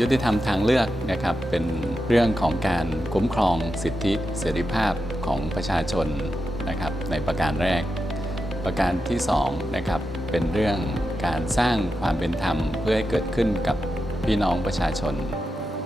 ยุติธรรมทางเลือกนะครับเป็นเรื่องของการคุ้มครองสิทธิเสรีภาพของประชาชนนะครับในประการแรก ประการที่2นะครับเป็นเรื่องการสร้างความเป็นธรรมเพื่อให้เกิดขึ้นกับพี่น้องประชาชน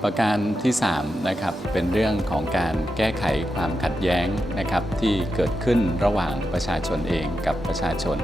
ประการที่3นะครับเป็นเรื่องของการแก้ไขความขัดแย้งนะครับที่เกิดขึ้นระหว่างประชาชนเองกับประชาชน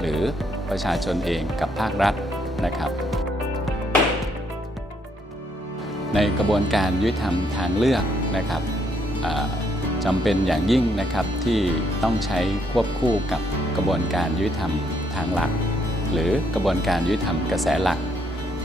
หรือประชาชนเองกับภาครัฐนะครับ ในกระบวนการยุติธรรมทางเลือกนะครับจำเป็นอย่างยิ่งนะครับที่ต้องใช้ควบคู่กับกระบวนการยุติธรรมทางหลัก หรือกระบวนการยุติธรรมกระแสหลัก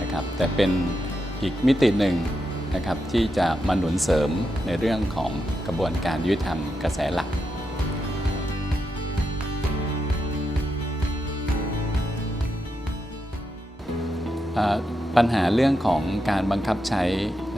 นะครับแต่เป็นอีกมิติหนึ่งนะครับที่จะมาหนุนเสริมในเรื่องของกระบวนการยุติธรรมกระแสหลักเอ่อ ปัญหาเรื่องของการบังคับใช้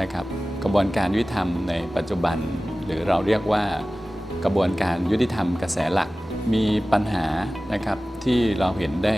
นะครับกระบวนการยุติธรรมในปัจจุบัน หรือเราเรียกว่ากระบวนการยุติธรรมกระแสหลัก มีปัญหานะครับที่เราเห็นได้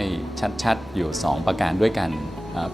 ชัดๆ อยู่ 2 ประการด้วยกัน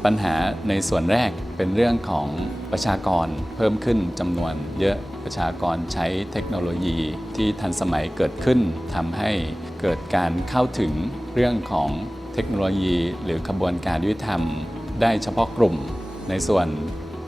ปัญหาในส่วนแรกเป็นเรื่องของประชากรเพิ่มขึ้นจำนวนเยอะประชากรใช้เทคโนโลยีที่ทันสมัยเกิดขึ้นทำให้เกิดการเข้าถึงเรื่องของเทคโนโลยี หรือกระบวนการยุติธรรม ได้เฉพาะกลุ่มในส่วน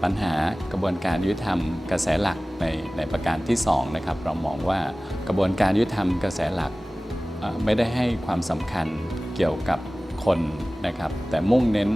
ปัญหากระบวนการยุติธรรมกระแสหลักในในประการที่2นะครับเรามองว่ากระบวนการยุติธรรมกระแสหลักไม่ได้ให้ความสำคัญเกี่ยวกับคนนะครับ แต่มุ่งเน้น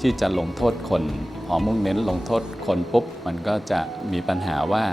ที่จะลงโทษคนพอมุ่งเน้นลงโทษคนปุ๊บ มันก็จะมีปัญหาว่า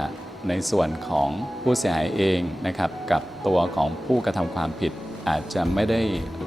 ในส่วนของผู้เสียหายเองนะครับกับตัวของผู้กระทำความผิด อาจจะไม่ได้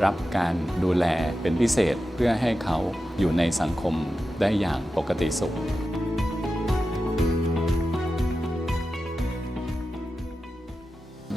รับการดูแลเป็นพิเศษเพื่อให้เขาอยู่ในสังคมได้อย่างปกติสุข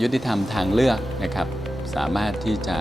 ยุติธรรมทางเลือกนะครับ สามารถที่จะ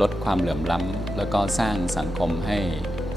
ลดความเหลื่อมล้ำแล้วก็สร้างสังคมให้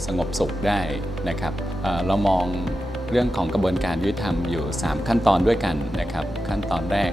สงบสุขได้นะครับเเรามองเรื่องของกระบวนการยุติธรรมอยู่ 3 ขั้นตอนด้วยกันนะครับ ขั้นตอนแรก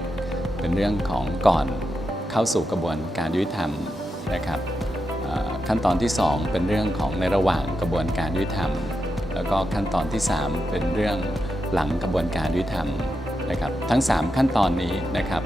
เป็นเรื่องของก่อน เข้าสู่กระบวนการยุติธรรมนะครับขั้นตอนที่ 2 เป็นเรื่องของในระหว่างกระบวนการยุติธรรม แล้วก็ขั้นตอนที่ 3 เป็นเรื่องหลังกระบวนการยุติธรรมนะครับทั้ง 3 ขั้นตอนนี้นะครับ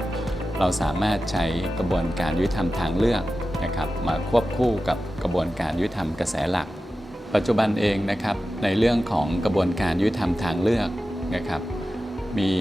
เราสามารถใช้กระบวนการยุติธรรมทางเลือกนะครับมาควบคู่กับกระบวนการยุติธรรมกระแสหลัก ปัจจุบันเองนะครับในเรื่องของกระบวนการยุติธรรมทางเลือกนะครับมี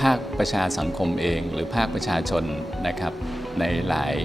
ภาคประชาสังคมเอง หรือภาคประชาชนนะครับ ในหลาย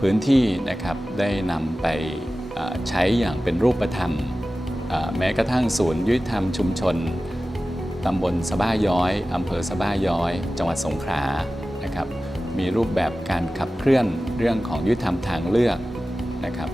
พื้นที่นะครับได้นำไปใช้อย่างเป็นรูปธรรม แม้กระทั่งศูนย์ยุติธรรมชุมชนตำบลสะบ้าย้อยอำเภอสะบ้าย้อย จังหวัดสงขลานะครับมีรูปแบบการขับเคลื่อนเรื่องของยุติธรรมทางเลือกนะครับ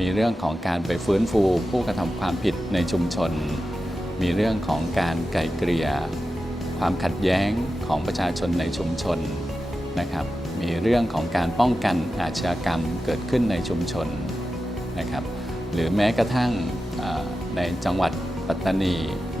มีเรื่องของการไปฟื้นฟูผู้กระทำความผิดในชุมชน มีเรื่องของการไกลเกลี่ยความขัดแย้งของประชาชนในชุมชนนะครับ มีเรื่องของการป้องกันอาชญากรรมเกิดขึ้นในชุมชนนะครับหรือแม้กระทั่งในจังหวัดปัตตานี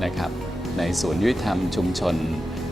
นะครับในศูนย์ยุติธรรมชุมชน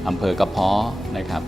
อำเภอกระเพาะนะครับ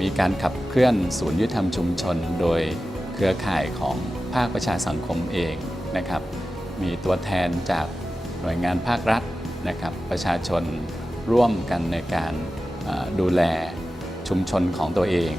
มีการขับเคลื่อนศูนย์ยุติธรรมชุมชน โดยเครือข่ายของภาคประชาสังคมเองนะครับมีตัวแทนจากหน่วยงานภาครัฐนะครับประชาชนร่วมกันในการดูแลชุมชนของตัวเอง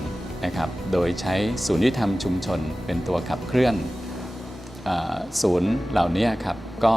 นะครับ โดยใช้ศูนย์ยุติธรรมชุมชนเป็นตัวขับเคลื่อนศูนย์เหล่านี้ครับก็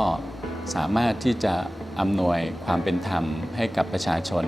สามารถที่จะอำนวยความเป็นธรรมให้กับประชาชน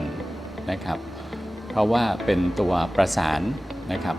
นะครับ เพราะว่าเป็นตัวประสานนะครับ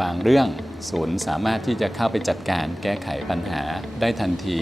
บางเรื่องศูนย์สามารถที่จะเข้าไปจัดการแก้ไขปัญหาได้ทันที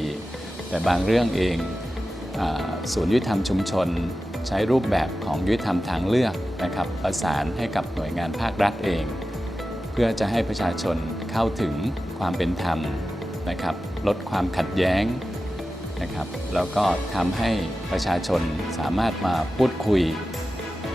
แต่บางเรื่องเองศูนย์ยุติธรรมชุมชน ใช้รูปแบบของยุติธรรมทางเลือกนะครับ ประสานให้กับหน่วยงานภาครัฐเอง เพื่อจะให้ประชาชนเข้าถึงความเป็นธรรมนะครับ ลดความขัดแย้งนะครับ แล้วก็ทำให้ประชาชนสามารถมาพูดคุย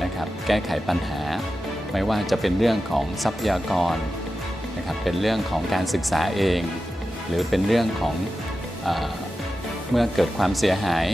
นะครับ แก้ไขปัญหา ไม่ว่าจะเป็นเรื่องของทรัพยากรนะครับ เป็นเรื่องของการศึกษาเอง หรือเป็นเรื่องของเอเมื่อเกิดความเสียหาย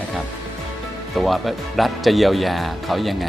นะครับตัวรัฐจะเยียวยาเขายังไง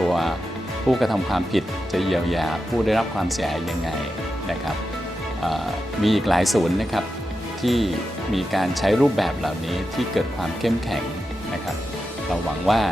ตัวผู้กระทำความผิด จะเยียวยาผู้ได้รับความเสียหายยังไงนะครับมีอีกหลายศูนย์นะครับที่มีการใช้รูปแบบเหล่านี้ที่เกิดความเข้มแข็งนะครับเราหวังว่า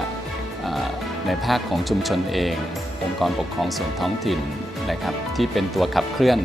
ในภาคของชุมชนเอง องค์กรปกครองส่วนท้องถิ่นนะครับที่เป็นตัวขับเคลื่อน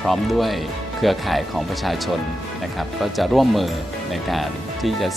พร้อมด้วยเครือข่ายของประชาชนนะครับก็จะร่วมมือในการที่จะ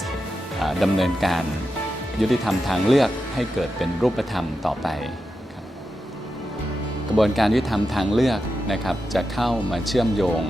ดำเนินการยุติธรรมทางเลือกให้เกิดเป็นรูปธรรมต่อไป กระบวนการยุติธรรมทางเลือกนะครับจะเข้ามาเชื่อมโยง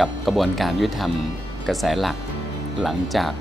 กับกระบวนการยุติธรรมกระแสหลัก หลังจาก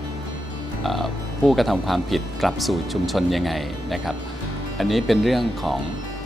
ผู้กระทำความผิดกลับสู่ชุมชนยังไงนะครับ อันนี้เป็นเรื่องของ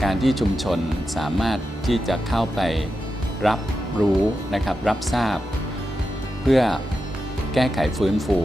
การที่ชุมชนสามารถที่จะเข้าไปรับรู้นะครับรับทราบ เพื่อแก้ไขฟื้นฟู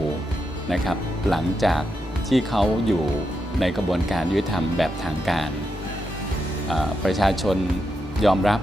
นะครับ หลังจากที่เขาอยู่ในกระบวนการยุติธรรมแบบทางการ ประชาชนยอมรับ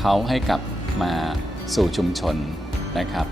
เขาให้กลับมาสู่ชุมชนนะครับ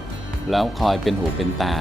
แล้วคอยเป็นหูเป็นตา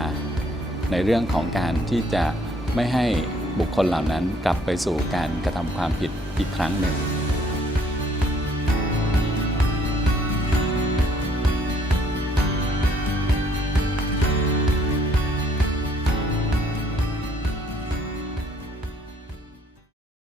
ในเรื่องของการที่จะไม่ให้บุคคลเหล่านั้นกลับไปสู่การกระทำความผิดอีกครั้งหนึ่ง